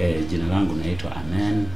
E, jina langu naitwa Amen.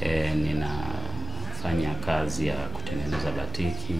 E, ninafanya kazi ya kutengeneza batiki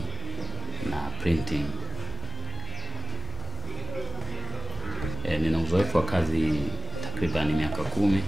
na printing. E, nina uzoefu wa kazi takriban miaka kumi.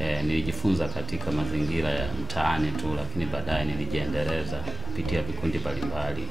E, nilijifunza katika mazingira ya mtaani tu, lakini baadaye nilijiendeleza kupitia vikundi mbalimbali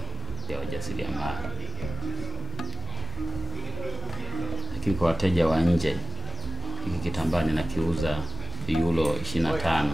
vya wajasiriamali. Lakini kwa wateja wa nje, hiki kitambaa ninakiuza yulo 25.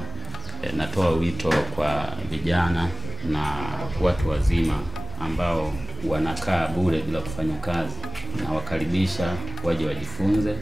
E, natoa wito kwa vijana na watu wazima ambao wanakaa bure bila kufanya kazi, na wakaribisha waje wajifunze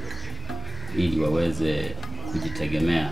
ili waweze kujitegemea,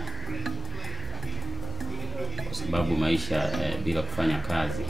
kwa sababu maisha e, bila kufanya kazi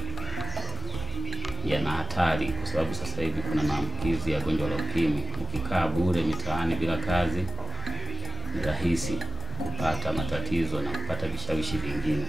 yana hatari, kwa sababu sasa hivi kuna maambukizi ya gonjwa la ukimwi. Ukikaa bure mitaani bila kazi, rahisi kupata matatizo na kupata vishawishi vingine.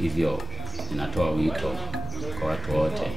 Hivyo ninatoa wito kwa watu wote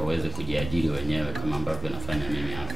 waweze kujiajiri wenyewe kama ambavyo nafanya mimi hapa.